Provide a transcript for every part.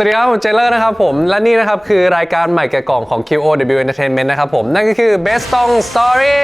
สวัสดีครับผมเจเลอร์นะครับผมและนี่นะครับคือรายการใหม่แกะกล่องของ QOW Entertainment นะครับผมนั่นก็คือ Best Song Story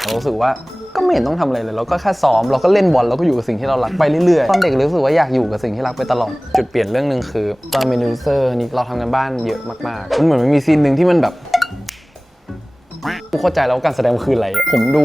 เรารู้สึกว่าก็ไม่เห็นต้องทำอะไรเลย เราก็แค่ซ้อมเราก็เล่นบอลเราก็อยู่กับสิ่งที่เรารักไปเรื่อยๆตอนเด็กรู้สึกว่าอยากอยู่กับสิ่งที่รักไปตลอดจุดเปลี่ยนเรื่องหนึ่งคือตอนเป็นโปรดิวเซอร์นี่เราทำงานบ้านเยอะมากๆมันเหมือนมันมีซีนหนึ่งที่มันแบบ กูเข้าใจแล้วว่าการแสดงมันคืออะไร ผมดู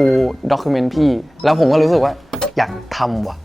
ด็อกิเมนต์พี่ แล้วผมก็รู้สึกว่าอยากทำว่ะ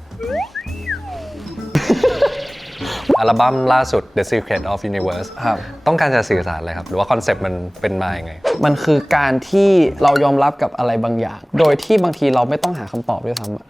อัลบั้มล่าสุด The Secret of Universe ครับ ต้องการจะสื่อสารอะไรครับ หรือว่าคอนเซปต์มันเป็นมาอย่างไง มันคือการที่เรายอมรับกับอะไรบางอย่าง โดยที่บางทีเราไม่ต้องหาคำตอบด้วยซ้ำอะ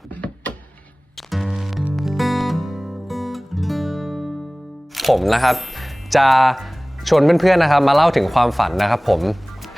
ผมนะครับ จะชวนเพื่อนๆนะครับ มาเล่าถึงความฝันนะครับผม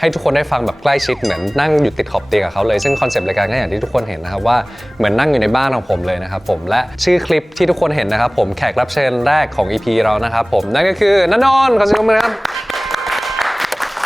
ให้ทุกคนได้ฟังแบบใกล้ชิดเหมือนนั่งอยู่ติดขอบเตียงกับเขาเลยซึ่งคอนเซปต์รายการก็อย่างที่ทุกคนเห็นนะครับว่าเหมือนนั่งอยู่ในบ้านของผมเลยนะครับผมและชื่อคลิปที่ทุกคนเห็นนะครับผมแขกรับเชิญแรกของ EP เรานะครับผมนั่นก็คือนันนนท์ขอเสียงปรบมือครับ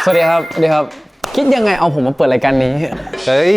สวัสดีครับสวัสดีครับ คิดยังไงเอาผมมาเปิดรายการนี้ เฮ้ย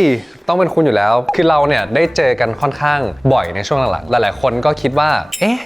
ต้องเป็นคุณอยู่แล้ว คือเราเนี่ยได้เจอกันค่อนข้างบ่อยในช่วงหลังๆ หลายๆ คนก็คิดว่า เอ๊ะ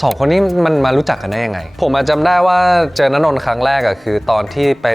สองคนนี้มันมารู้จักกันได้ยังไง ผมมาจำได้ว่าเจอนนนท์ครั้งแรกอะคือ ตอนที่ไป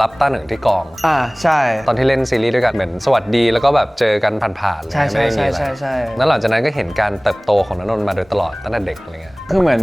รับต้าเหนึ่งที่กอง อ่าใช่ ตอนที่เล่นซีรีส์ด้วยกันเหมือนสวัสดี แล้วก็แบบเจอกันผ่านๆเลยใช่ใช่ไม่ได้มีอะไรใช่ใช่ แล้วหลังจากนั้นก็เห็นการเติบโตของนนท์มาโดยตลอดตั้งแต่เด็กอะไรเงี้ยคือเหมือน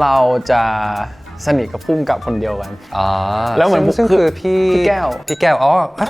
เราจะสนิทกับพุ่มกับคนเดียวกัน อ๋อแล้วเหมือนซึ่งซึ่งคือคือพี่พี่แก้ว พี่แก้วอ๋ออะ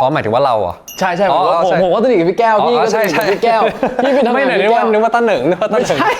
อ๋อหมายถึงว่าเราเหรอะ ใช่ใช่ผมอ๋อว่าผมใช่ผมก็สนิทกับพี่แก้วพี่อ๋อก็สใช่นิทกับใช่พี่แก้วพี่เป็นทำไม่งานไหนกับนึพี่กว่าแก้วนึกว่าต้าเหนึ่งนึกว่าต้าไม่เหนึ่งใช่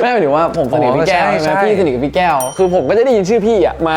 ไม่หมายถึงว่าผมสนิทกับพี่แก้วอ๋อใช่ใช่ไหมใช่พี่สนิทกับพี่แก้ว คือผมก็จะได้ยินชื่อพี่อะมา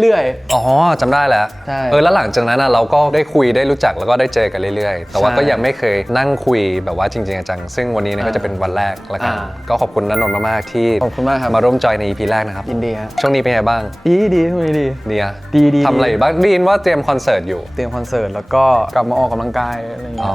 เรื่อย อ๋อจำได้แล้วใช่เออแล้วหลังจากนั้นน่ะเราก็ได้คุยได้รู้จักแล้วก็ได้เจอกันเรื่อยๆ แต่ว่าใช่ก็ยังไม่เคยนั่งคุยแบบว่าจริงๆจังๆซึ่งวันนี้เนี่ยก็จะเป็นวันแรกละกันอ่าก็ขอบคุณนันนนท์มากๆที่ขอบคุณมากครับ มาร่วมจอยใน EP แรกนะครับๆยินดีฮะช่วงนี้เป็นไงบ้างดีดีทุกนี้ดีดีอะดีดี ทำอะไรอยู่บ้างได้ยินว่าเตรียมคอนเสิร์ตอยู่เตรียมคอนเสิร์ตแล้วก็กลับมาออกกำลังกายอะไรอย่างเงี้อ๋ยอ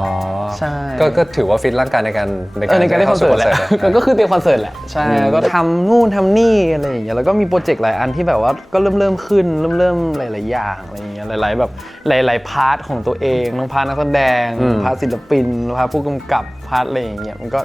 ใช่ก็ก็ถือว่าฟิตร่างกายในการเออในการเล่นคอนเสิร์ตแหละข้าสู่ก็คือเตรียมคอนเสิร์ตแหละใช่แล้วก็ทำนู่นทำนี่อะไรอย่างเงี้ยแล้วก็มีโปรเจกต์หลายอันที่แบบว่าก็เริ่มเริ่มขึ้นเริ่มเริ่มหลาย ๆ อย่างอะไรอย่างเงี้ยหลาย ๆ แบบหลาย ๆ พาร์ทของตัวเองทั้งพาร์ทนักแสดงพาร์ทศิลปินพาร์ทผู้กำกับพาร์ทอะไรอย่างเงี้ยมันก็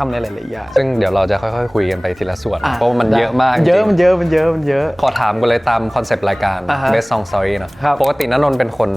ทำในหลายๆอย่างซึ่งเดี๋ยวเราจะค่อย ๆ คุยกันไปทีละส่วนอ่เพราะว่ามันเยอะมาก เยอะจริงๆมันเยอะมันเยอะมันเยอะ ขอถามกันเลยตามคอนเซปต์รายการอ่าฮะ Best Song Story เนอะครับปกตินันนนท์เป็นคน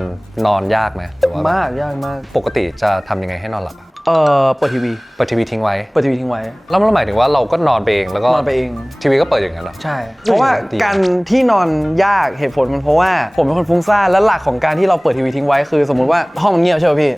นอนยากไหมหรือว่าแบบมากยากมาก ปกติจะทำยังไงให้นอนหลับอะ เออเปิดทีวี เปิดทีวีทิ้งไว้ เปิดทีวีทิ้งไว้ แล้วมันหมายถึงว่าเราก็นอนไปเองแล้วก็นอนไปเอง ทีวีก็เปิดอย่างนั้นเหรอ ใช่ เพราะว่าดี การที่นอนยากเหตุผลมันเพราะว่าผมเป็นคนฟุ้งซ่านและหลักของการที่เราเปิดทีวีทิ้งไว้คือ สมมุติว่าห้องมันเงียบใช่ไหมพี่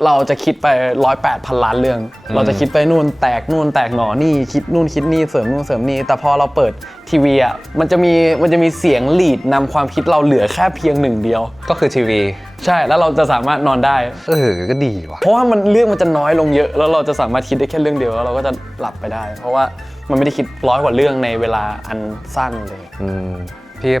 เราจะคิดไปร้อยแปดพันล้านเรื่อง เราจะคิดไปนู่นแตกนู่นแตกหนอนี่คิดนู่นคิดนี่เสริมนู่นเสริมนี่แต่พอเราเปิดทีวีอะมันจะมีมันจะมีเสียงลีดนำความคิดเราเหลือแค่เพียงหนึ่งเดียว ก็คือทีวี ใช่แล้วเราจะสามารถนอนได้ เออ ก็ดีว่ะ เพราะว่ามันเรื่องมันจะน้อยลงเยอะ แล้วเราจะสามารถคิดได้แค่เรื่องเดียวแล้วเราก็จะหลับไปได้ เพราะว่ามันไม่ได้คิดร้อยกว่าเรื่องในเวลาอันสั้นเลย อืม พี่ก็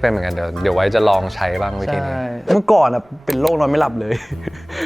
เป็นเหมือนกันเดี๋ยวเดี๋ยวไว้จะลองใช้บ้างวิธีใช่นี้เมื่อก่อนอะเป็นโรคนอนไม่หลับเลย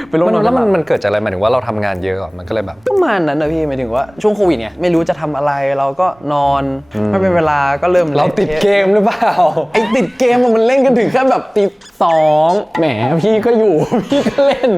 เป็นโรคนมันอนแล้วไม่หมันลับมันเกิดจากอะไรหมายถึงว่าเราทำงานเยอะเหรอมันก็เลยแบบ ประมาณนั้นนะพี่หมายถึงว่าช่วงโควิดเนี่ยไม่รู้จะทำอะไรเราก็นอนไม่เป็นเวลาก็เริ่มเราติดเกมหรือเปล่า ไอ้ติดเกมอะมันเล่นกันถึงแค่แบบตีสองแหมพี่ก็อยู่ พี่ก็เล่น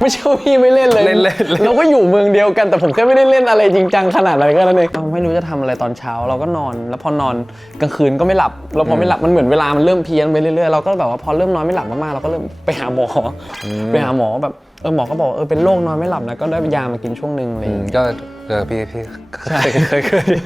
ไม่ใช่ว่าพี่ไม่เล่นเลยเล่นเล่นเล่น เราก็อยู่เมืองเดียวกันแต่ผมแค่ไม่ได้เล่นอะไรจริงจังขนาดอะไรก็นั้นเองเราไม่รู้จะทำอะไรตอนเช้าเราก็นอน แล้วพอนอนกลางคืนก็ไม่หลับแล้วพอไม่หลับมันเหมือนเวลามันเริ่มเพี้ยนไปเรื่อยๆเราก็แบบว่าพอเริ่มนอนไม่หลับมากๆเราก็เริ่มไปหาหมออไปหาหมอแบบเออหมอก็บอกว่าเออเป็นโรคนอนไม่หลับนะก็ได้ยามากินช่วงหนึ่งอะไรอย่างอืมเงี้ย ก็เออพี่พี่เคยเคยเคยเคย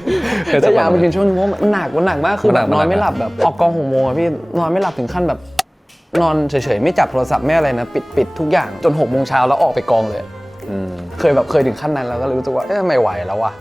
เคยได้จะยาแบบมากินช่วงนึงเพราะมันหนักมันหนักมากคือแบบมันหนักนอนไม่มันหนักหลับแบบออกกองหกโมงอะพี่นอนไม่หลับถึงขั้นแบบ นอนเฉยๆไม่จับโทรศัพท์ไม่อะไรนะ ปิดปิดทุกอย่างจนหกโมงเช้าแล้วออกไปกองเลย อืมเคยแบบเคยถึงขั้นนั้นแล้วก็เลยรู้สึกว่าเอ๊ะไม่ไหวแล้วว่ะ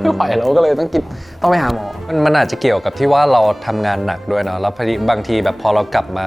ไม่ไหวแล้วก็เลยต้องกินต้องไปหาหมอ มันมันอาจจะเกี่ยวกับที่ว่าเราทำงานหนักด้วยเนาะแล้วพอดีบางทีแบบพอเรากลับมา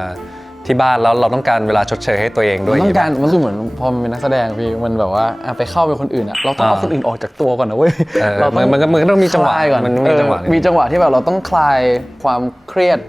ที่บ้านแล้วเราต้องการเวลาชดเชยให้ตัวเองด้วยต้องการมันคือเหมือนพอมันเป็นนักแสดงพี่มันแบบว่าอะไปเข้าเป็นคนอื่นอะเราต้องเอาอ่าคนอื่นออกจากตัวก่อนนะเว้ยเออเราต้องมันก็มันก็ต้องมีจังหวะคลายก่อนมันต้องมีจังหวะเออมีจังหวะที่แบบเราต้องคลายความเครียด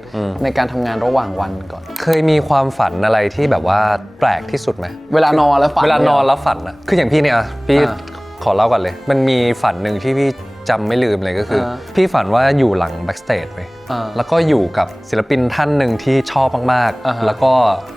ในการทำงานระหว่างวันก่อน เคยมีความฝันอะไรที่แบบว่าแปลกที่สุดไหม เวลานอนแล้วฝัน เวลานอนแล้วฝันอะคืออย่างพี่เนี่ยอะพี่อ่า ขอเล่าก่อนเลย มันมีฝันหนึ่งที่พี่จำไม่ลืมเลยก็คืออาพี่ฝันว่าอยู่หลังแบ็กสเตจไปอ่า แล้วก็อยู่กับศิลปินท่านหนึ่งที่ชอบมากอ่าฮะ ๆ แล้วก็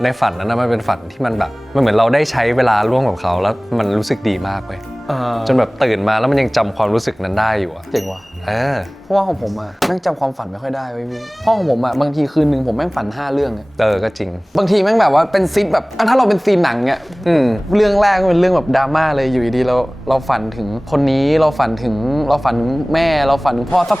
ในฝันนั้นนะมันเป็นฝันที่มันแบบ มันเหมือนเราได้ใช้เวลาร่วมกับเขา แล้วมันรู้สึกดีมากเว้ย อ่า จนแบบตื่นมาแล้วมันยังจำความรู้สึกนั้นได้อยู่อะเจ๋งว่ะ เออ เพราะว่าของผมอะแม่งจำความฝันไม่ค่อยได้เว้ยพี่พ่อของผมอะบางทีคืนหนึ่งผมแม่งฝันห้าเรื่องอะเออก็จริง บางทีแม่งแบบว่าเป็นซีนแบบอะถ้าเราเป็นซีนหนังเนี่ยอืม เรื่องแรกก็เป็นเรื่องแบบดราม่าเลยอยู่ดีๆเราเราฝันถึงคนนี้เราฝันถึงเราฝันถึงแม่เราฝันถึงพ่อสัก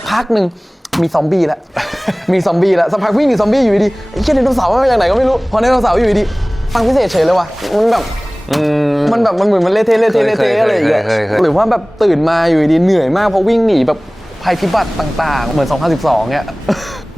พักหนึ่งมีซอมบี้แล้วมีซอมบี้แล้วสักพักวิ่งหนีซอมบี้อยู่ดีๆไอ้เชี่ยไดโนเสาร์มันมาจากไหนก็ไม่รู้พอไดโนเสาร์อยู่ดีๆฟังพิเศษเฉยเลยว่ะมันแบบอื มมันแบบมันเหมือนมันเละเทะเละเทะเคยเละเทะอะไรอย่างเงี้ยเคยเคยเคย หรือว่าแบบตื่นมาอยู่ดีๆเหนื่อยมากเพราะวิ่งหนีแบบ ภัยพิบัติต่างๆ เหมือน 2012 เนี่ย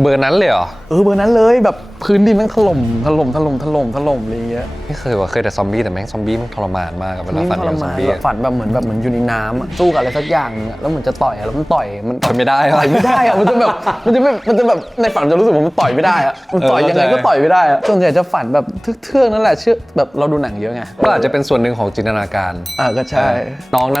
เบอร์นั้นเลยเหรอ เออเบอร์นั้นเลยแบบพื้นดินมันถล่มถล่มถล่มถล่มถล่มอะไรอย่างเงี้ยไม่เคยว่ะเคยแต่ซอมบี้แต่แม่งซอมบี้มันทรมานมากอะเวลานี่ฝันทรเรื่องซอมามนบี้แบบอะ ฝันแบบเหมือนแบบเหมือนอยู่ในน้ำอะสู้กับอะไรสักอย่างนึงอะแล้วเหมือนจะต่อยอะแล้วมันต่อยมันทำไม่ได้อะต่อยไม่ได้อะมันจะแบบมันจะแบบมันจะแบบในฝันจะรู้สึกว่ามันต่อยไม่ได้อะมันต่อยเออยังไงเข้าใจก็ต่อยไม่ได้อะส่วนใหญ่จะฝันแบบเทื่องๆนั่นแหละเชื่อแบบเราดูหนังเยอะไงก็อาจจะเป็นส่วนหนึ่งของจินตนาการอ่าก็ใช่ น้องนั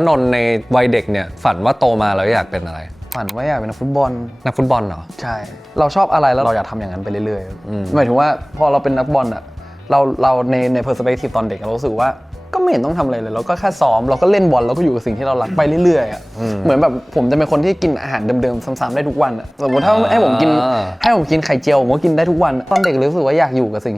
นนนท์ในวัยเด็กเนี่ยฝันว่าโตมาแล้วอยากเป็นอะไร ฝันว่าอยากเป็นนักฟุตบอล นักฟุตบอลเหรอ ใช่ เราชอบอะไรแล้วเราอยากทำอย่างนั้นไปเรื่อยอืม ๆหมายถึงว่าพอเราเป็นนักบอลอะเราเราในในเพอร์สเปกทีฟตอนเด็กเรารู้สึกว่า ก็ไม่เห็นต้องทำอะไรเลย เราก็แค่ซ้อมเราก็เล่นบอลเราก็อยู่กับสิ่งที่เรารักไปเรื่อยๆอะเหมือนแบบผมจะเป็นคนที่กินอาหารเดิมๆซ้ำๆได้ทุกวันอะสมมติถ้าให้ผมกินอ่า ให้ผมกินไข่เจียวผมก็กินได้ทุกวันตอนเด็กรู้สึกว่าอยากอยู่กับสิ่ง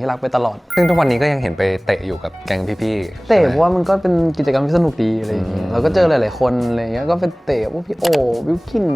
ที่รักไปตลอด ซึ่งทุกวันนี้ก็ยังเห็นไปเตะอยู่กับแก๊งพี่ๆเตะใช่ไหมเพราะว่ามันก็เป็นกิจกรรมที่สนุกดีอะไรอย่างเงี้ยเราก็เจอหลาย ๆ คนอะไรอย่างเงี้ยก็เป็นเตะพวกพี่โอวิลคิน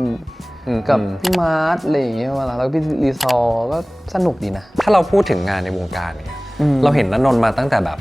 อืม กับอืมพี่มาร์ทอะไรอย่างเงี้ยเวลาแล้วก็พี่รีซอร์ก็สนุกดีนะ ถ้าเราพูดถึงงานในวงการเนี่ยอืมเราเห็นนันนนท์มาตั้งแต่แบบ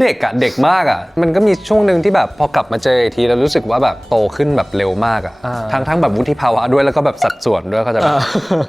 เด็กอะเด็กมากอะมันก็มีช่วงหนึ่งที่แบบพอกลับมาเจออีกทีเรารู้สึกว่าแบบโตขึ้นแบบเร็วมากอะอ่าทั้งทั้งแบบวุฒิภาวะด้วยแล้วก็แบบสัดส่วนด้วยเขาใจะแบบ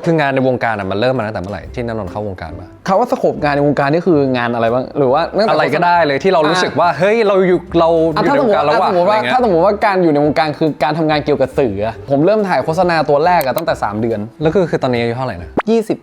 คืองานในวงการอะมันเริ่มมาตั้งแต่เมื่อไหร่ที่นันนนท์เข้าวงการมาคำว่าสโคปงานในวงการนี่คืองานอะไรบ้างหรือว่าตั้งแต่อะไรก็ได้เลยที่เรารู้สึกว่าเฮ้ยเราอยู่เราออะยู่ถ้าในสมวมงติการแล้วว่าว่ะถ้าอะไรเงี้ยสมมติว่าถ้าสมมติว่าการอยู่ในวงการคือการทำงานเกี่ยวกับสื่ออะผมเริ่มถ่ายโฆษณาตัวแรกอะตั้งแต่ 3 เดือน แล้วคือคือตอนนี้อายุเท่าไหร่นะ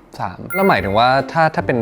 23 แล้วหมายถึงว่าถ้าถ้าเป็น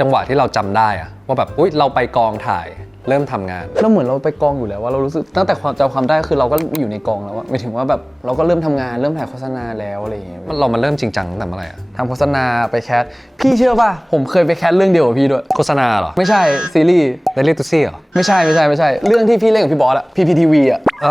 จังหวะที่เราจำได้อะว่าแบบอุ้ยเราไปกองถ่าย เริ่มทำงานแล้วเหมือนเราไปกองอยู่แล้วว่าเรารู้สึกตั้งแต่ความจำความได้คือเราก็อยู่ในกองแล้วอะหมายถึงว่าแบบเราก็เริ่มทำงานเริ่มถ่ายโฆษณาแล้วอะไรอย่างเงี้ยมันเรามาเริ่มจริงจังตั้งแต่เมื่อไหร่อะทำโฆษณาไปแคสพี่เชื่อป่ะผมเคยไปแคสเรื่องเดียวกับพี่ด้วยโฆษณาเหรอไม่ใช่ซีรีส์เดลิตูซี่เหรอไม่ใช่ไม่ใช่ไม่ใช่ เรื่องที่พี่เล่นกับพี่บอสอะ PPTV อะเอ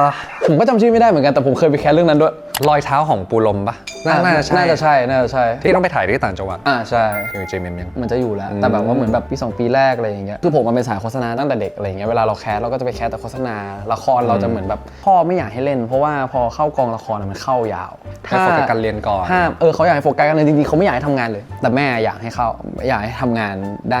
อผมก็จำชื่อไม่ได้เหมือนกันแต่ผมเคยไปแคสเรื่องนั้นด้วยรอยเท้าของปูลมปะน่าน่าจะใช่น่าจะใช่น่าจะใช่ที่ต้องไปถ่ายที่ต่างจังหวัดอ่าใช่อยู่เจมิมยังมันจะอยู่แล้วแต่แบบว่าเหมือนแบบปีสองปีแรกอะไรอย่างเงี้ยคือผมมาเป็นสายโฆษณาตั้งแต่เด็กอะไรอย่างเงี้ยเวลาเราแคสเราก็จะไปแคสแต่โฆษณาละครเราจะเหมือนแบบพ่อไม่อยากให้เล่น เพราะว่าพอเข้ากองละครอะมันเข้ายาวให้โฟกัสการเรียนก่อน ห้ามเออเขาอยากให้โฟกัสกันเลยจริงๆเขาไม่อยากให้ทำงานเลย แต่แม่อยากให้เข้าอยากให้ทำงานด้า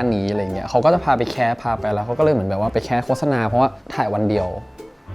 นนี้อะไรเงี้ยเขาก็จะพาไปแคสพาไปแล้วเขาก็เลยเหมือนแบบว่าไปแคสโฆษณาเพราะว่าถ่ายวันเดียว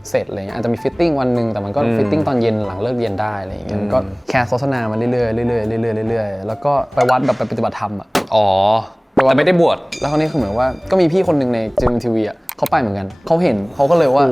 เสร็จอะไรเงี้ยอาจจะมีฟิตติ้งวันหนึ่งแต่มันก็อืมฟิตติ้งตอนเย็นหลังเลิกเรียนได้อะไรอย่างเงี้ยอืมก็แคสโฆษณามาเรื่อยๆเรื่อยๆเรื่อยๆเรื่อยๆแล้วก็ไปวัดแบบไปปฏิบัติธรรมอะ อ๋อ แต่ไม่ได้บวชแล้วคราวนี้คือเหมือนว่าก็มีพี่คนหนึ่งในจีมทีวีอะเขาไปเหมือนกันเขาเห็นเขาก็เลยว่า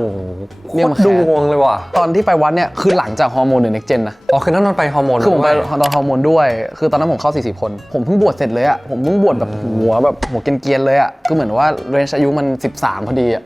เรียกมาโคตรแคดสวงเลยว่ะตอนที่ไปวัดเนี่ยคือหลังจากฮอร์โมนเดอะเน็กเจนนะ อ๋อคือนั่นนนไปฮอร์โมนคือผมไปด้วยตอนฮอร์โมนด้วย คือตอนนั้นผมเข้า 40 คน ผมเพิ่งบวชเสร็จเลยอะผมเพิ่งบวชแบบหัวแบบหัวเกรียนๆเลยอะคือเหมือนว่าเรนจ์อายุมัน 13 พอดีอะ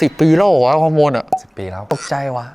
สิปีแล้วเหรอวะฮอร์โมนอะสิบปีแล้วตกใจวะ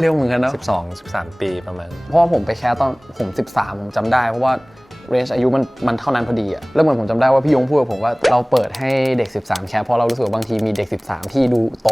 เร็วเหมือนกันนะสิบสองสิบสามปีประมาณ เพราะว่าผมไปแคสตอนผม 13 ผมจำได้ เพราะว่า เรนจ์อายุมันมันเท่านั้นพอดีอะแล้วเหมือนผมจำได้ว่าพี่ยงพูดกับผมว่าเราเปิดให้เด็ก 13 แคสเพราะเรารู้สึกว่าบางทีมีเด็ก 13 ที่ดูโต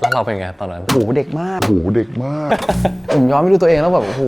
แล้วเราเป็นไงตอนนั้นโอ้โหเด็กมากโหเด็กมาก ผมย้อนไปดูตัวเองแล้วแบบโอ้โห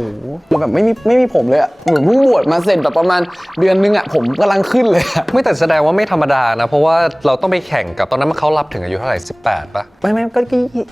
มันแบบไม่มีไม่มีผมเลยอะเหมือนเพิ่งบวชมาเสร็จแบบประมาณเดือนนึงอะผมกำลังขึ้นเลยอะไม่แต่แสดงว่าไม่ธรรมดานะ เพราะว่าเราต้องไปแข่งกับตอนนั้นเขารับถึงอายุเท่าไหร่18ปะไม่ไม่ก็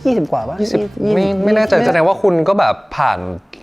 ยี่สิบกว่าปะ20ไม่ไม่แน่ใจแสดงว่าคุณก็แบบผ่าน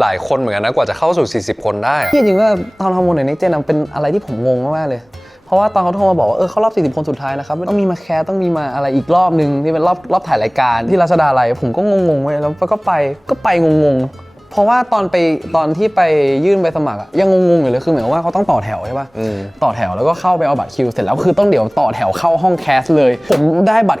หลายคนเหมือนกันนะกว่าจะเข้าสู่ 40 คนได้อะที่จริงว่าตอนฮอร์โมนในเจนเป็นอะไรที่ผมงงมากๆเลย เพราะว่าตอนเขาโทรมาบอกว่าเออเขารอบ 40 คนสุดท้ายนะครับต้องมีมาแคร์ต้องมีมาอะไรอีกรอบนึงที่เป็นรอบรอบถ่ายรายการที่รัชดาลัยผมก็งงๆเว้ยแล้วก็ไปก็ไปงงๆ เพราะว่าตอนไปตอนที่ไปยื่นใบสมัครอะยังงงๆอยู่เลยคือเหมือนกับว่าเขาต้องต่อแถวใช่ปะอืม ต่อแถวแล้วก็เข้าไปเอาบัตรคิวเสร็จแล้วคือต้องเดี๋ยวต่อแถวเข้าห้องแคสเลย ผมได้บัต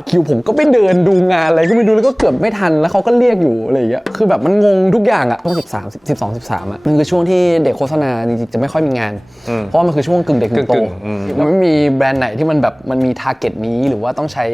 รคิว ผมก็ไปเดินดูงานอะไรก็ไม่ดูแล้วก็เกือบไม่ทันแล้วเขาก็เรียกอยู่อะไรอย่างเงี้ยคือแบบมันงงทุกอย่างอะช่วง 13 12 13อะมันคือช่วงที่เด็กโฆษณาจริงๆจะไม่ค่อยมีงาน อืมเพราะว่ามันคือช่วงกึ่งเด็กกึ่งโตกึ่งๆอืม มันไม่มีแบรนด์ไหนที่มันแบบมันมีทาร์เก็ตนี้หรือว่าต้องใช้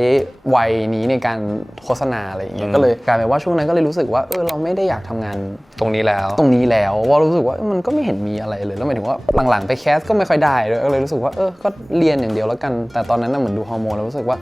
วัยนี้ในการโฆษณาอะไรอย่างเงี้ยก็เลยกลายเป็นว่าช่วงนั้นก็เลยรู้สึกว่าเออเราไม่ได้อยากทำงาน ตรงนี้แล้ว ตรงนี้แล้วว่ารู้สึกว่ามันก็ไม่เห็นมีอะไรเลย แล้วหมายถึงว่าหลังๆไปแคสก็ไม่ค่อยได้เลยก็เลยรู้สึกว่าเออก็เรียนอย่างเดียวแล้วกัน แต่ตอนนั้นน่ะเหมือนดูฮอร์โมนแล้วรู้สึกว่า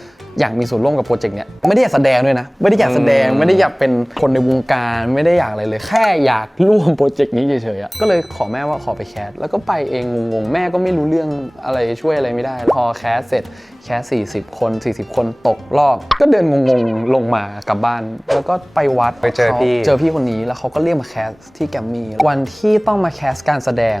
อยากมีส่วนร่วมกับโปรเจกต์เนี้ยไม่ได้อยากแสดงด้วยนะ ไม่ได้อยากแสดงไม่ได้อยากเป็นคนในวงการไม่ได้อยากอะไรเลย แค่อยากร่วมโปรเจกต์นี้เฉยๆอะก็เลยขอแม่ว่าขอไปแคสแล้วก็ไปเองงงๆแม่ก็ไม่รู้เรื่องอะไรช่วยอะไรไม่ได้ พอแคสเสร็จแคส40 คน 40 คนตกรอบ ก็เดินงงๆลงมากลับบ้าน แล้วก็ไปวัดไปเจอพี่เจอพี่คนนี้แล้วเขาก็เรียกมาแคสที่แกรมมี่วันที่ต้องมาแคสการแสดง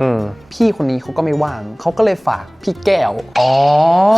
อืมพี่คนนี้เขาก็ไม่ว่างเขาก็เลยฝากพี่แก้วอ๋อ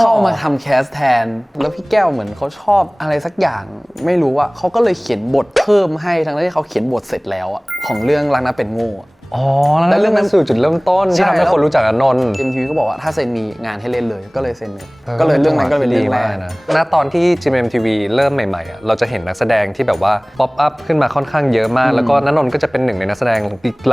เข้ามาทำแคสแทนแล้วพี่แก้วเหมือนเขาชอบอะไรสักอย่าง ไม่รู้ว่าเขาก็เลยเขียนบทเพิ่มให้ทั้งที่เขาเขียนบทเสร็จแล้วอะของเรื่องรักนะเป็นโง่อะ อ๋อแล้วเรื่องนั้นสู่จุดเริ่มต้นใช่ที่ทำให้คนรู้จักอนนท์ เอ็มทีก็บอกว่าถ้าเซนมีงานให้เล่นเลยก็เลยเซ็นเลยก็เลยเรื่องนั้นก็เป็นเรื่องแรกดีมานะณตอนที่ GMMTV เริ่มใหม่ๆอะเราจะเห็นนักแสดงที่แบบว่าป๊อปอัพขึ้นมาค่อนข้างเยอะมาก แล้วก็ณนนท์ก็จะเป็นหนึ่งในนักแสดงอีกห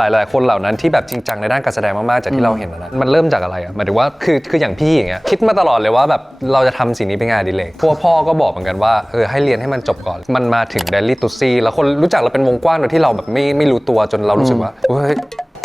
ลายๆ คนเหล่านั้นที่แบบจริงจังในด้านการแสดงมากๆ จากที่เราเห็นอะนะมันเริ่มจากอะไรอะหมายถึงว่าคือคืออย่างพี่อย่างเงี้ยคิดมาตลอดเลยว่าแบบเราจะทำสิ่งนี้เป็นงานอดิเลกเพราะวกพ่อก็บอกเหมือนกันว่าเออให้เรียนให้มันจบก่อนมันมาถึงเดลี่ตุซี่แล้วคนรู้จักเราเป็นวงกว้างโดยที่เราแบบไม่ไม่รู้ตัวจนเรารู้สึกว่าเฮ้ย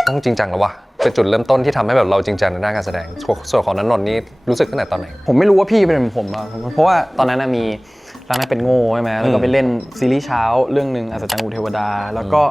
ต้องจริงจังแล้ววะเป็นจุดเริ่มต้นที่ทำให้แบบเราจริงจังในด้านการแสดง ส่วนส่วนของนันนนท์นี่รู้สึกตั้งแต่ตอนไหน ผมไม่รู้ว่าพี่เป็นเหมือนผมอะเพราะว่าตอนนั้นนะมีรักนั้นเป็นโง่ใช่ไหมแล้วก็ไปเล่นซีรีส์เช้าเรื่องหนึ่งอัศจรรย์อุเทวดา แล้วก็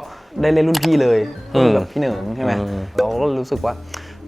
ได้เล่นรุ่นพี่เลยก็คือแบบพี่เหนิงใช่ไหมเราก็รู้สึกว่า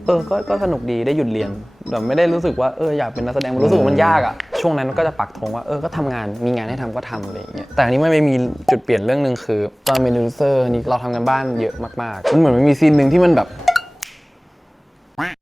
เออก็ก็สนุกดีได้หยุดเรียนแต่ไม่ได้รู้สึกว่าเอออยากเป็นนักแสดงมันรู้สึกว่ามันยากอะช่วงนั้นก็จะปักธงว่าเออก็ทำงานมีงานให้ทำก็ทำอะไรอย่างเงี้ยแต่อันนี้มันไม่มีจุดเปลี่ยนเรื่องหนึ่งคือ ตอนเป็นยูเซอร์นี่เราทำกันบ้านเยอะมากๆมันเหมือนมันมีซีนหนึ่งที่มันแบบ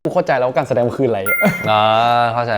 กูเข้าใจแล้วว่าการแสดงมันคืออะไรอะอ่าเข้าใจ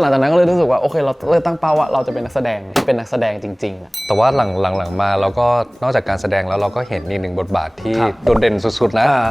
หลังจากนั้นก็เลยรู้สึกว่าโอเคเราเลยตั้งเป้าว่าเราจะเป็นนักแสดงเป็นนักแสดงจริงๆอะ แต่ว่าหลังหลังหลังมาเราก็นอกจากการแสดงแล้วเราก็เห็นอีกหนึ่งบทบาทที่ครับโดดเด่นสุดๆนะอ่า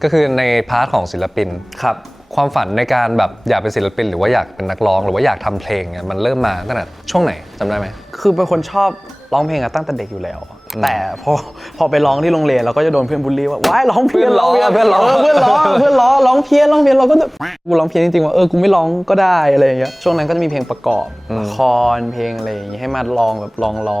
ก็คือในพาร์ทของศิลปิน ครับ ความฝันในการแบบอยากเป็นศิลปิน หรือว่าอยากเป็นนักร้อง หรือว่าอยากทำเพลงเนี่ยมันเริ่มมาตั้งแต่ช่วงไหนจำได้ไหม คือเป็นคนชอบร้องเพลงอะตั้งแต่เด็กอยู่แล้ว แต่พอพอไปร้องที่โรงเรียนเราก็จะโดนเพื่อนบูลลี่ว่าว้ายร้องเพี้ยนเพื่อนล้อเพื่อนล้อเพื่อนล้อเพื่อนล้อร้องเพี้ยนร้องเพี้ยนเราก็จะกูร้องเพี้ยนจริงๆว่าเออกูไม่ร้องก็ได้อะไรอย่างเงี้ยช่วงนั้นก็จะมีเพลงประกอบละครเพลงอะไรอย่างเงี้ยให้มาลองแบบลองร้อ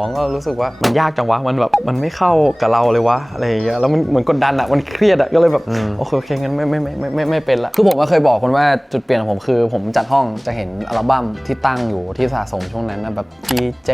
งก็รู้สึกว่ามันยากจังวะมันแบบมันไม่เข้ากับเราเลยวะอะไรอย่างเงี้ยแล้วมันเหมือนกดดันอะมันเครียดอะก็เลยแบบโอเคโอเคงั้นไม่ไม่ไม่ไม่ไม่ไม่เป็นละคือผมก็เคยบอกคนว่าจุดเปลี่ยนของผมคือ ผมจัดห้องจะเห็นอัลบั้มที่ตั้งอยู่ที่สะสมช่วงนั้นนะแบบทีเจ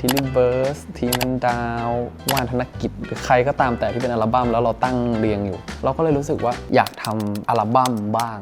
ทีลิเบิร์สทีมันดาวว่านธนกิจ หรือใครก็ตามแต่ที่เป็นอัลบั้มแล้วเราตั้งเรียงอยู่ เราก็เลยรู้สึกว่าอยากทำอัลบั้มบ้าง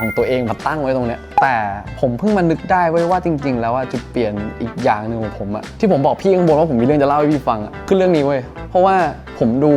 ของตัวเองมาตั้งไว้ตรงเนี้ยแต่ผมเพิ่งมานึกได้ไว้ว่าจริง ๆ แล้วอะจุดเปลี่ยนอีกอย่างหนึ่งของผมอะที่ผมบอกพี่ข้างบนว่าผมมีเรื่องจะเล่าให้พี่ฟังอะคือเรื่องนี้เว้ยเพราะว่าผมดู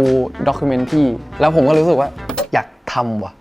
ด็อกิเมนที่แล้วผมก็รู้สึกว่าอยากทำว่ะ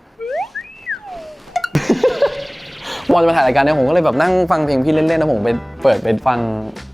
มอจะมาถ่ายรายการเนี่ยผมก็เลยแบบนั่งฟังเพลงพี่เล่นๆแล้วผมไปเปิดไปฟัง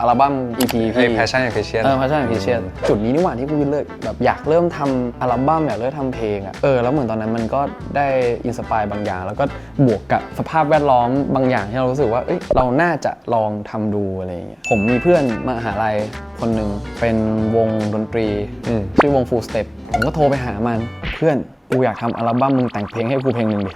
อัลบั้ม EP ไอ้ พี่ passion and passion เออพาชั่นพิเชียจุดนี้นี่หว่าที่กูเลยแบบอยากเริ่มทำอัลบั้มอยากเริ่มทำเพลงอะเออแล้วเหมือนตอนนั้นมันก็ได้อินสปายบางอย่าง แล้วก็บวกกับสภาพแวดล้อมบางอย่างที่เรารู้สึกว่าเอ้ยเราน่าจะลองทำดูอะไรอย่างเงี้ยผมมีเพื่อนมหาลัยคนหนึ่งเป็นวงดนตรีอืม ชื่อวง Full Step ผมก็โทรไปหามันเพื่อน กูอยากทำอัลบั้มมึงแต่งเพลงให้กูเพลงหนึ่งดิ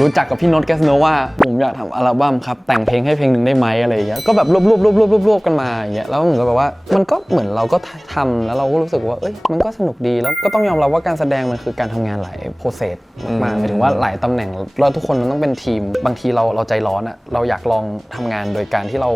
รู้จักกับพี่โน้ตแกสโนว่าผมอยากทำอัลบั้มครับแต่งเพลงให้เพลงหนึ่งได้ไหมอะไรอย่างเงี้ยก็แบบรวบรวบรวบรวบรวบรวบกันมาอย่างเงี้ยแล้วเหมือนกับแบบว่ามันก็เหมือนเราก็ทำแล้วเราก็รู้สึกว่าเอ้ยมันก็สนุกดีแล้วก็ต้องยอมรับว่าการแสดงมันคือการทำงานหลายโปรเซสมากๆหมายถึงว่าหลายตำแหน่งแล้วทุกคนมันต้องเป็นทีม บางทีเราเราใจร้อนอะเราอยากลองทำงานโดยการที่เรา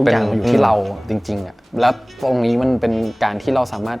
ทุกอย่างมันอยู่ที่เราจริงๆอะแล้วตรงนี้มันเป็นการที่เราสามารถ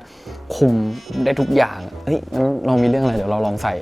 คุมได้ทุกอย่างอะเฮ้ยงั้นเรามีเรื่องอะไรเดี๋ยวเราลองใส่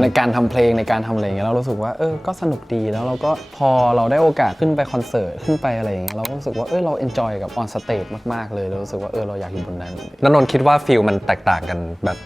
ในการทำเพลงในการทำอะไรอย่างเงี้ยเรารู้สึกว่าเออก็สนุกดีแล้วเราก็พอเราได้โอกาสขึ้นไปคอนเสิร์ตขึ้นไปอะไรอย่างเงี้ยเราก็รู้สึกว่าเออเราเอนจอยกับออนสเตจมากๆเลยเรารู้สึกว่าเออเราอยากอยู่บนนั้นนันนนท์คิดว่าฟิลมันแตกต่างกันแบบ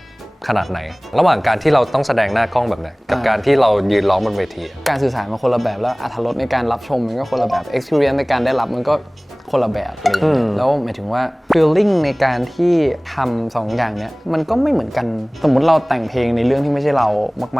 ขนาดไหน ระหว่างการที่เราต้องแสดงหน้ากล้องแบบไหนกับอ่าการที่เรายืนร้องบนเวทีอะการสื่อสารมันคนละแบบแล้วอรรถรสในการรับชมมันก็คนละแบบ experience ในการได้รับมันก็คนละแบบอะไรอย่างเลยแล้วหมายถึงว่า feeling ในการที่ทำสองอย่างเนี้ยมันก็ไม่เหมือนกันสมมติเราแต่งเพลงในเรื่องที่ไม่ใช่เรา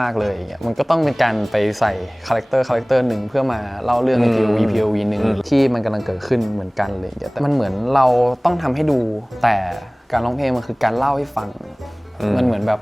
มาก ๆเลยอย่างเงี้ยมันก็ต้องเป็นการไปใส่คาแรคเตอร์คาแรคเตอร์หนึ่งเพื่อมาเล่าเรื่องใน POV POV หนึ่งที่มันกำลังเกิดขึ้นเหมือนกันเลยอย่างเงี้ยแต่มันเหมือนเราต้องทำให้ดูแต่การร้องเพลงมันคือการเล่าให้ฟัง มันเหมือนแบบ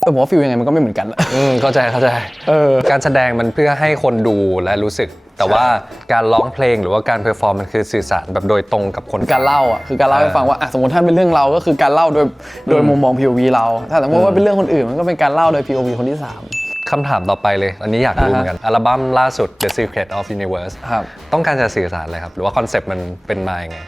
เออผมว่าฟีลยังไงมันก็ไม่เหมือนกันอะอืมเข้าใจเข้าใจ เออ การแสดงมันเพื่อให้คนดูและรู้สึก แต่ว่าการร้องเพลงหรือว่าการเพอร์ฟอร์มมันคือสื่อสารแบบโดยตรงกับคนการเล่าอะคือการเล่าให้ฟังว่าอะสมมติถ้าเป็นเรื่องเราก็คือการเล่าโดยโดยมุมมอง POV เรา ถ้าสมมติว่าเป็นเรื่องคนอื่นมันก็เป็นการเล่าโดย POV คนที่สาม คำถามต่อไปเลย อันนี้อยากรู้เหมือนกัน อัลบั้มล่าสุด The Secret of Universe ครับ ต้องการจะสื่อสารอะไรครับ หรือว่าคอนเซปต์มันเป็นมาอย่างไง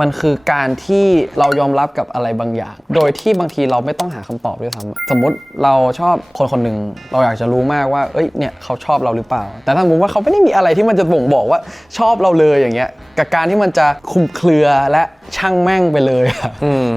มันคือการที่เรายอมรับกับอะไรบางอย่าง โดยที่บางทีเราไม่ต้องหาคำตอบด้วยซ้ำสมมติเราชอบคนคนหนึ่งเราอยากจะรู้มากว่า เอ้ย เนี่ยเขาชอบเราหรือเปล่า แต่ถ้าสมมติว่าเขาไม่ได้มีอะไรที่มันจะบ่งบอกว่าชอบเราเลยอย่างเงี้ย กับการที่มันจะคลุมเครือและช่างแม่งไปเลยอะ อืม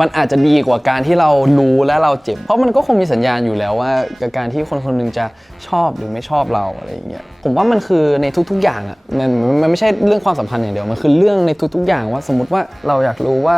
มันอาจจะดีกว่าการที่เรารู้และเราเจ็บ เพราะมันก็คงมีสัญญาณอยู่แล้วว่ากับการที่คนคนหนึงจะชอบหรือไม่ชอบเราอะไรอย่างเงี้ยผมว่ามันคือในทุก ๆอย่างอะมันมันไม่ใช่เรื่องความสัมพันธ์อย่างเดียวมันคือเรื่องในทุก ๆ อย่างว่าสมมติว่าเราอยากรู้ว่า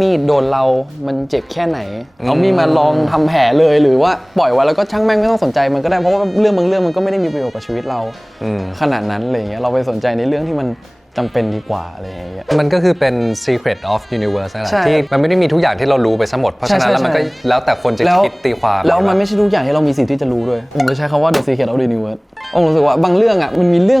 มีดโดนเรา มันเจ็บแค่ไหนเอามีดมาลองทำแผลเลยหรือว่าปล่อยไว้แล้วก็ช่างแม่งไม่ต้องสนใจมันก็ได้เพราะว่าเรื่องบางเรื่องมันก็ไม่ได้มีประโยชน์กับชีวิตเราอืมขนาดนั้นอะไรอย่างเงี้ยเราไปสนใจในเรื่องที่มัน จำเป็นดีกว่าอะไรอย่างเงี้ย มันก็คือเป็น Secret of Universe นั่นแหละใช่ที่มันไม่ได้มีทุกอย่างที่เรารู้ไปซะหมด เพราะฉะนั้นใช่แล้วมันก็ใช่ แล้วแต่คนจะแล้วคิดตีความแล้วมันว่าไม่ใช่ทุกอย่างที่เรามีสิทธิ์ที่จะรู้ด้วย ผมเลยใช้คำว่า the secret of the universe ผมรู้สึกว่าบางเรื่องอะมันมีเรื่อ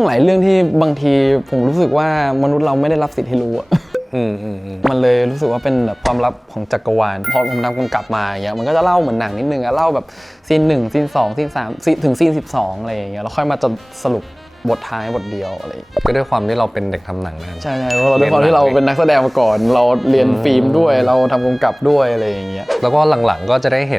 งหลายเรื่องที่บางทีผมรู้สึกว่ามนุษย์เราไม่ได้รับสิทธิ์ให้รู้อะ อืมอืมอืม มันเลยรู้สึกว่าเป็นแบบความลับของจักรวาลพอผมนำกำกับมาอย่างเงี้ยมันก็จะเล่าเหมือนหนังนิดนึงอะเล่าแบบซีนหนึ่งซีนสองซีนสามซีนถึงซีนสิบสองอะไรอย่างเงี้ยแล้วค่อยมาจะสรุป บทท้ายบทเดียวอะไรอย่างเงี้ยก็ด้วยความที่เราเป็นเด็กทำหนังนะใช่ใช่เพราะเราด้วยความที่เราเป็นนักแสดงมาก่อน เราเรียนฟิล์มด้วยเราทำกำกับด้วยอะไรอย่างเงี้ยแล้วก็หลังๆก็จะได้เห็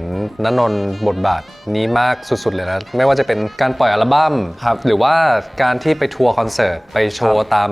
นนนนท์บทบาทนี้มากสุดๆเลยนะไม่ว่าจะเป็นการปล่อยอัลบั้มครับหรือว่าการที่ไปทัวร์คอนเสิร์ตไปโชว์ตาม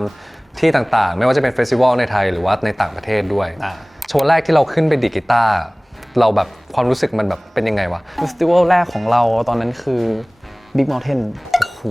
ที่ต่างๆ ไม่ว่าจะเป็นเฟสติวัลในไทยหรือว่าในต่างประเทศด้วยอ่าโชว์แรกที่เราขึ้นไปดีดกีตาร์เราแบบความรู้สึกมันแบบเป็นยังไงวะเฟสติวัลแรกของเราตอนนั้นคือ Big Mountain โอ้โห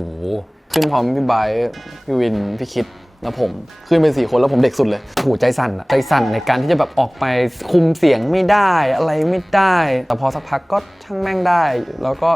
ขึ้นพร้อมพี่ไบร์ทพี่วิน พี่คิดแล้วผม ขึ้นไปสี่คนแล้วผมเด็กสุดเลยโอ้โหใจสั่นอะใจสั่นในการที่จะแบบออกไปคุมเสียงไม่ได้อะไรไม่ได้ แต่พอสักพักก็ช่างแม่งได้ แล้วก็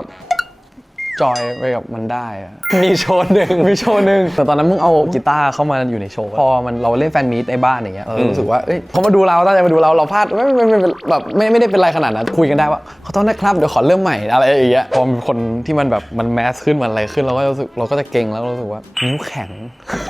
จอยไปกับมันได้อะมีโชว์หนึ่งมีโชว์หนึ่งแต่ตอนนั้นมึงเอากีตาร์เข้ามาอยู่ในโชว์ พอมันเราเล่นแฟนมีตในบ้านอย่างเงี้ยเรารู้สึกว่าเอ้ยพอมาดูเราตั้งใจมาดูเราเราพลาดไม่ไม่ไม่ไม่แบบไม่ไม่ได้เป็นไรขนาดนั้นคุยกันได้ว่าขอโทษนะครับเดี๋ยวขอเริ่มใหม่อะไรอย่างเงี้ยพอเป็นคนที่มันแบบมันแมสขึ้นมันอะไรขึ้นเราก็รู้สึกเราก็จะเก่งแล้วเรารู้สึกว่านิ้วแข็ง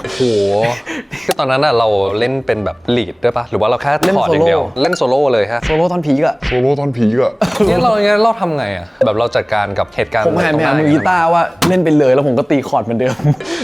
โอ้โหคือตอนนั้นน่ะเราเล่นเป็นแบบลีดด้วยปะหรือว่าเราแค่เล่นถอดอย่างเดียวโซโล่เล่นโซโล่เลยฮะโซโล่ตอนพีกอะโซโล่ตอนผีอะเนี่ยเราเนี่ยเราทำไงอะแบบเราจัดการกับเหตุการณ์ผมหันไปหามือกีตาร์ว่าเล่นไปเลยแล้วผมก็ตีคอร์ดเหมือนเดิม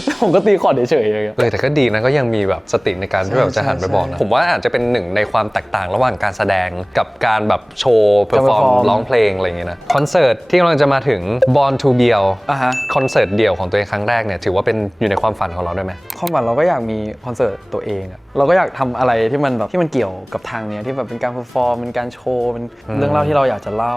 แล้วผมก็ตีคอร์ดเฉยๆอย่างเงี้ย เออแต่ก็ดีนะก็ยังมีแบบสติในการที่แบบจะหันไปบอกนะใช่ผมว่าอาจจะเป็นหนึ่งในความแตกต่างระหว่างการแสดงกับการแบบโชว์เพอร์ฟอร์ม perform ร้องเพลงอะไรอย่างเงี้ยนะ คอนเสิร์ตที่กำลังจะมาถึง Born to b e l อะฮะ คอนเสิร์ตเดี่ยวของตัวเองครั้งแรกเนี่ยถือว่าเป็นอยู่ในความฝันของเราด้วยไหม ความฝันเราก็อยากมีคอนเสิร์ตตัวเองอะเราก็อยากทำอะไรที่มันแบบที่มันเกี่ยวกับทางเนี้ยที่แบบเป็นการเพอร์ฟอร์มเป็นการโชว์เป็นเรื่องเล่าที่เราอยากจะเล่า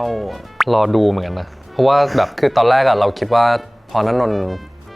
รอดูเหมือนกันนะ เพราะว่าแบบคือตอนแรกอะเราคิดว่าพอนันนนท์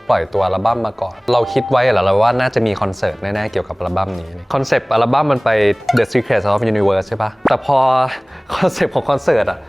ปล่อยตัวอัลบั้มมาก่อน เราคิดไว้เหรอเราว่าน่าจะมีคอนเสิร์ตแน่ๆเกี่ยวกับอัลบั้มนี้คอนเซปต์อัลบั้มมันไป The Secrets of Universe ใช่ปะแต่พอคอนเซปต์ของคอนเสิร์ตอะ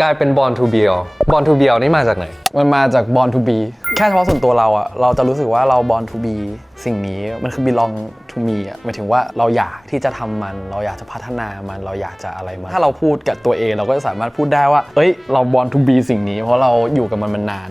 กลายเป็น Born to b e l Born to b e l นี่มาจากไหน มันมาจาก Born to be แค่เฉพาะส่วนตัวเราอะเราจะรู้สึกว่าเรา Born to be สิ่งนี้มันคือ belong to me อะหมายถึงว่าเราอยากที่จะทำมัน เราอยากจะพัฒนามันเราอยากจะอะไรมัน ถ้าเราพูดกับตัวเองเราก็จะสามารถพูดได้ว่า เอ้ย เรา Born to be สิ่งนี้ เพราะเราอยู่กับมันมานาน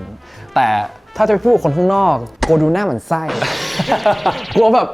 แต่ถ้าจะไปพูดกับคนข้างนอกกลัวดูหน้าเหมือนไส้ กลัวแบบ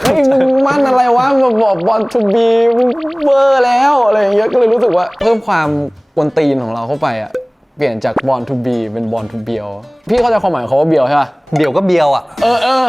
เฮ้ยมึงมั่นอะไรวะมาบอก Born to be มึงเบอร์แล้วอะไรอย่างเงี้ยก็เลยรู้สึกว่าเพิ่มความ กวนตีนของเราเข้าไปอะเปลี่ยนจาก born to be เป็น born to beal พี่เข้าใจความหมายของเขาว่า beal ใช่ป่ะเดี่ยวก็เบียวอะเออเออ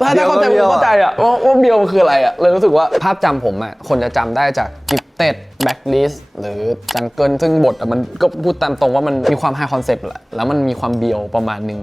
ถ้าถ้าเข้าใจเบียวก็เข้าใจอะว่าว่า beal คืออะไรอะเลยรู้สึกว่าภาพจำผมอะคนจะจำได้จาก gifted blacklist หรือ jungle ซึ่งบทอะมันก็พูดตามตรงว่ามันมีความ high concept แหละแล้วมันมีความ beal ประมาณนึง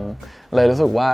เลยรู้สึกว่า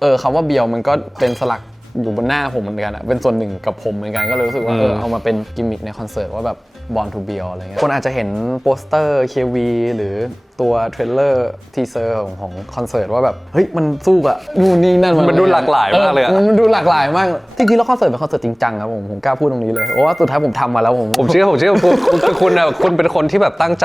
เออคำว่า beal มันก็เป็นสลักอยู่บนหน้าผมเหมือนกันอะเป็นส่วนหนึ่งกับผมเหมือนกันก็เลยรู้สึกว่าเออเอามาเป็นกิมมิคในคอนเสิร์ตว่าแบบ Born to Beal อะไรเงี้ยคนอาจจะเห็นโปสเตอร์ KV หรือ ตัวเทรลเลอร์ทีเซอร์ของของคอนเสิร์ตว่าแบบ เฮ้ย มันสู้อะนู่นนี่นั่นมันดูหลากหลายมากเลยอะ มันดูหลากหลายมาก จริงๆแล้วคอนเสิร์ตเป็นคอนเสิร์ตจริงจังครับผม ผมกล้าพูดตรงนี้เลยเพราะว่าสุดท้ายผมทำมาแล้วผม ผมเชื่อผมเชื่อคุณคุณคือคุณอะคุณเป็นคนที่แบบตั้งใจ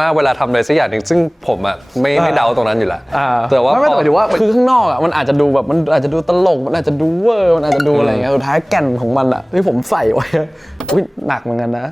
มากเวลาทำอะไรสักอย่างหนึ่งซึ่งผมอะไม่ไม่เดาตรงนั้นอยู่แล้วอ่าแต่ว่าไม่ไม่พอแต่หมายถึงว่าคือข้างนอกอะมันอาจจะดูแบบมันอาจจะดูตลกมันอาจจะดูเวอร์มันอาจจะดูอะไรเงี้ยสุดท้ายแก่นของมันอะที่ผมใส่ไว้อะอุ้ยหนักเหมือนกันนะ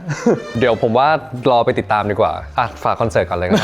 เดี๋ยวผมว่ารอไปติดตามดีกว่าอะฝากคอนเสิร์ตก่อนเลยกัน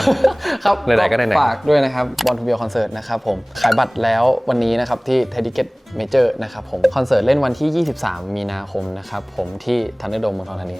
ครับไหนๆก็ไหนๆ ฝากด้วยนะครับบอลทูเบียคอนเสิร์ตนะครับผม ขายบัตรแล้ววันนี้นะครับที่เทดิเกต เมเจอร์นะครับผม คอนเสิร์ตเล่นวันที่ 23 มีนาคมนะครับผมที่ทันเดอร์โดมเมืองทองธานี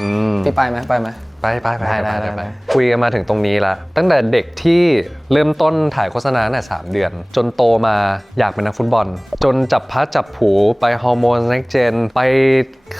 อืม พี่ไปไหมไปไหม ไปไปไปได้ไปได้ไปได้ไปได้ คุยกันมาถึงตรงนี้ละ ตั้งแต่เด็กที่เริ่มต้นถ่ายโฆษณาเนี่ยสามเดือน จนโตมาอยากเป็นนักฟุตบอล จนจับพัดจับผูไปฮอร์โมนเน็กเจนไป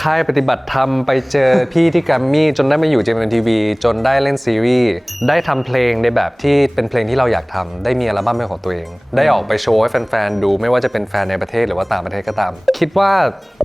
ค่ายปฏิบัติธรรม ไปเจอ พี่ที่แกรมมี่จนได้มาอยู่เจมทีวีจนได้เล่นซีรีส์ได้ทำเพลงในแบบที่เป็นเพลงที่เราอยากทำได้มีอัลบั้มเป็นของตัวเอง ได้ออกไปโชว์ให้แฟนๆดูไม่ว่าจะเป็นแฟนในประเทศหรือว่าต่างประเทศก็ตาม คิดว่า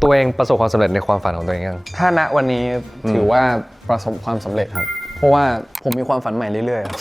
ตัวเองประสบความสำเร็จในความฝันของตัวเองยัง ถ้าณวันนี้ถือว่าประสบความสำเร็จครับ เพราะว่าผมมีความฝันใหม่เรื่อยๆครับ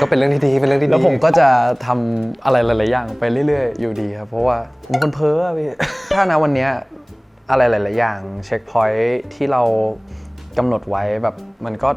ก็เป็นเรื่องที่ดีเป็นเรื่องที่ดีแล้วผมก็จะทำอะไรหลายๆอย่างไปเรื่อยๆ อยู่ดีครับ เพราะว่าผมเป็นคนเพ้ออะพี่ ถ้านะวันเนี้ยอะไรหลาย ๆ อย่าง เช็คพอยท์ที่เรากำหนดไว้แบบมันก็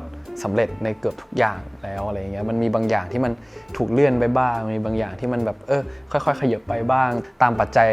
สำเร็จในเกือบทุกอย่างแล้วอะไรเงี้ยมันมีบางอย่างที่มันถูกเลื่อนไปบ้างมีบางอย่างที่มันแบบเออค่อย ๆ ขยับไปบ้าง ตามปัจจัย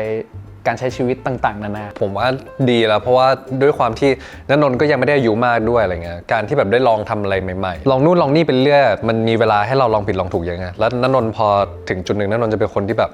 การใช้ชีวิตต่างๆนานาผมว่าดีแล้วเพราะว่าด้วยความที่นนนท์ก็ยังไม่ได้อายุมากด้วยอะไรเงี้ยการที่แบบได้ลองทำอะไรใหม่ๆ ลองนู่นลองนี่เป็นเรื่อยมันมีเวลาให้เราลองผิดลองถูกเยอะไงแล้วนนนท์พอถึงจุดหนึ่งนนนท์จะเป็นคนที่แบบ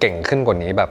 เก่งขึ้นกว่านี้แบบ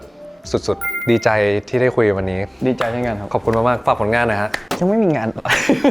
สุดๆ ดีใจที่ได้คุยวันนี้ ดีใจเช่นกันครับ ขอบคุณมากๆฝากผลงานหนะฮะ ยังไม่มีงาน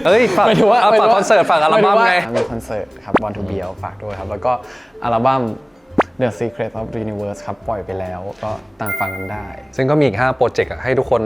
เอ้ยฝากหมายถึงว่าเอาหมยฝากถึงว่คอนเสิร์ตฝากอัลบั้มหยถึไงว่ามีคอนเสิร์ตครับ Born to Be ฝากด้วยครับ แล้วก็อัลบั้ม The Secret of the Universe ครับ ปล่อยไปแล้วก็ตามฟังกันได้ ซึ่งก็มีอีก 5 โปรเจกต์อะให้ทุกคน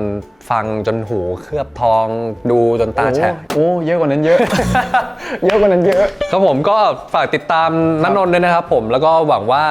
ฟังจนหูเคลือบทองดูจนตาแฉะ โอ้โอ้เยอะกว่านั้นเยอะ เยอะกว่านั้นเยอะ ครับผมก็ฝากติดตามนันนนท์ด้วยนะครับผมแล้วก็หวังว่า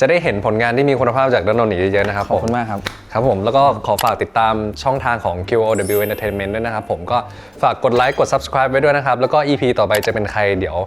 จะได้เห็นผลงานที่มีคุณภาพจากนันนนท์อีกเยอะๆนะครับขอบผคุณมมากครับ ครับผมแล้วก็ขอฝากติดตามช่องทางของ QOW Entertainment ด้วยนะครับผมก็ฝากกดไลค์กด subscribe ไว้ด้วยนะครับ แล้วก็ EP ต่อไปจะเป็นใครเดี๋ยว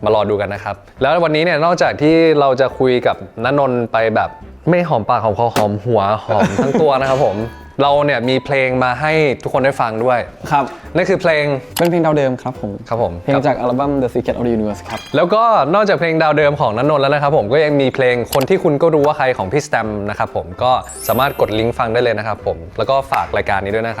มารอดูกันนะครับ แล้ววันนี้เนี่ยนอกจากที่เราจะคุยกับนันนนท์ไปแบบไม่หอมปากหอมคอหอมหัวหอมทั้งตัวนะครับผม เราเนี่ยมีเพลงมาให้ทุกคนได้ฟังด้วย ครับนั่นคือเพลงเป็นเพลงดาวเดิมครับผมครับผมเพลงจากอัลบั้ม The Secret of the Universe ครับ แล้วก็นอกจากเพลงดาวเดิมของนันนนท์แล้วนะครับผมก็ยังมีเพลงคนที่คุณก็รู้ว่าใครของพี่สแตมนะครับผมก็สามารถกดลิงก์ฟังได้เลยนะครับผมแล้วก็ฝากรายการนี้ด้วยนะค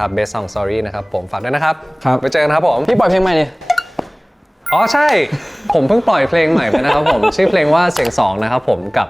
รับ Best Song Story นะครับผมฝากด้วยนะครับครับไปเจอกันครับผมพี่ปล่อยเพลงใหม่ดิ อ๋อใช่ ผมเพิ่งปล่อยเพลงใหม่ไปนะครับผม ชื่อเพลงว่าเสียงสองนะครับผมกับ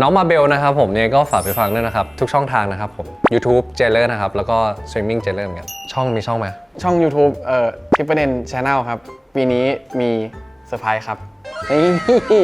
น้องมาเบลนะครับผมเนี่ยก็ฝากไปฟังด้วยนะครับ ทุกช่องทางนะครับผม YouTube j a i l e r นะครับ แล้วก็ Streaming j a i l e r เหมือนกัน ช่องมีช่องไหมช่อง YouTube เอ่อทิปประเด็นช anel ครับ ปีนี้มีเซอร์ไพรส์ครับนี่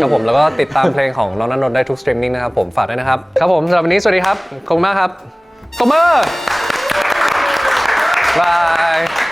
ครับผมแล้วก็ติดตามเพลงของน้องนันนนท์ได้ทุกสตรีมมิ่งนะครับผมฝากด้วยนะครับ ครับผมสำหรับวันนี้สวัสดีครับขอบคุณมากครับตบมือบาย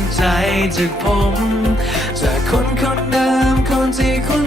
งใจจากผม จากคนคนเดิมคนที่คุณ